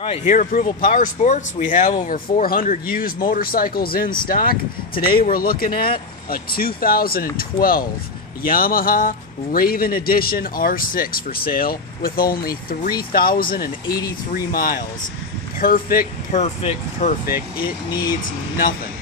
All right, here at Approval Power Sports, we have over 400 used motorcycles in stock. Today we're looking at a 2012 Yamaha Raven Edition R6 for sale with only 3,083 miles. Perfect, perfect, perfect. It needs nothing.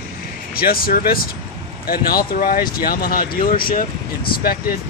Just serviced at an authorized Yamaha dealership, inspected,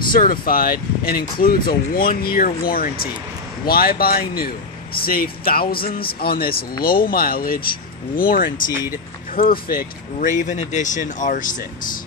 certified, and includes a one year warranty. Why buy new? Save thousands on this low mileage, warranted, perfect Raven Edition R6.